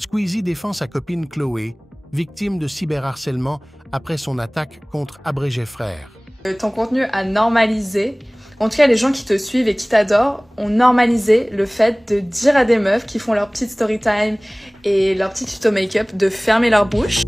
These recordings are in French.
Squeezie défend sa copine Chloé, victime de cyberharcèlement après son attaque contre Abrégé Frère. Euh, ton contenu a normalisé, en tout cas les gens qui te suivent et qui t'adorent, ont normalisé le fait de dire à des meufs qui font leur petite story time et leur petit tuto make-up de fermer leur bouche.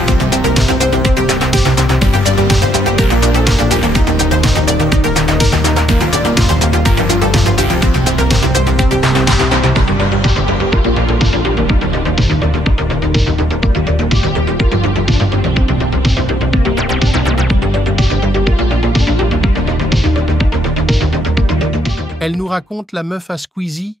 Elle nous raconte la meuf à Squeezie.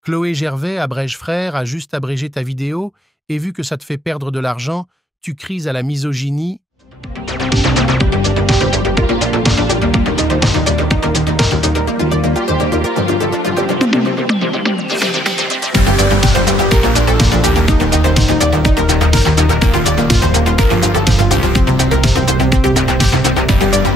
Chloé Gervais, abrège frère, a juste abrégé ta vidéo et vu que ça te fait perdre de l'argent, tu crises à la misogynie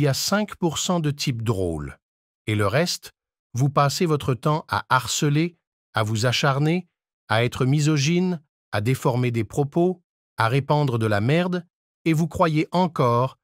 y a 5% de type drôle. Et le reste, vous passez votre temps à harceler, à vous acharner, à être misogyne, à déformer des propos, à répandre de la merde, et vous croyez encore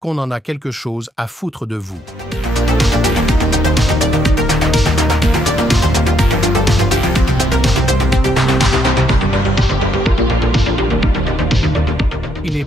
qu'on en a quelque chose à foutre de vous.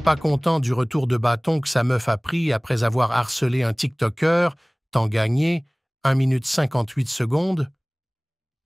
Pas content du retour de bâton que sa meuf a pris après avoir harcelé un TikToker, temps gagné, 1 minute 58 secondes.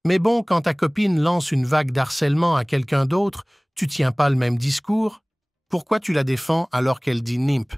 Mais bon, quand ta copine lance une vague d'harcèlement à quelqu'un d'autre, tu tiens pas le même discours. Pourquoi tu la défends alors qu'elle dit nimp,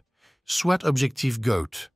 soit objectif GOAT?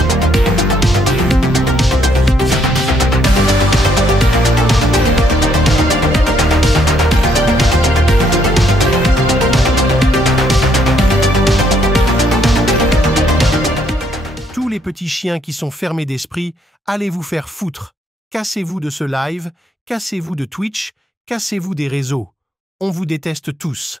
Petits chiens qui sont fermés d'esprit, allez vous faire foutre. Cassez-vous de ce live, cassez-vous de Twitch, cassez-vous des réseaux. On vous déteste tous.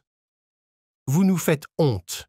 Vous nous faites honte.